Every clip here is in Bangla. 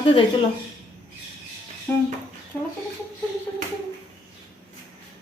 হাতে যাই চলো। হুম। চলো চলো চলো চলো চলো চলো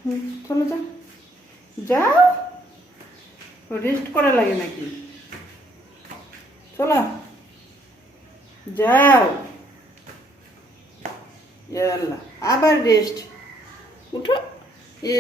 হুম। চলো যাও যাও। রেস্ট করা লাগে নাকি? চলো। যাও। ইয়াল্লা আবার রেস্ট। উঠো। এ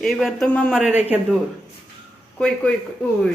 এইবার তো মামারে রেখে দূর কই কই কই, ওই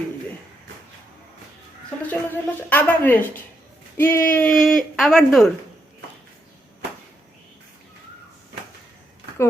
চলো চলো চলো আবার রেস্ট। ই আবার দূর কো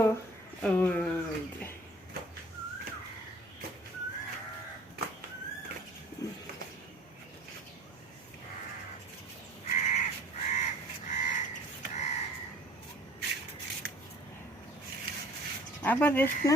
আবার রেস্ট না?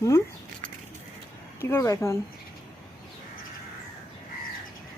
হুম? কি করবে এখন?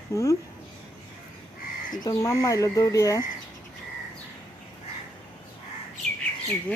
হুম? তো মামা এলো দৌড়িয়ে। যে।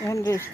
এখন রেস্ট।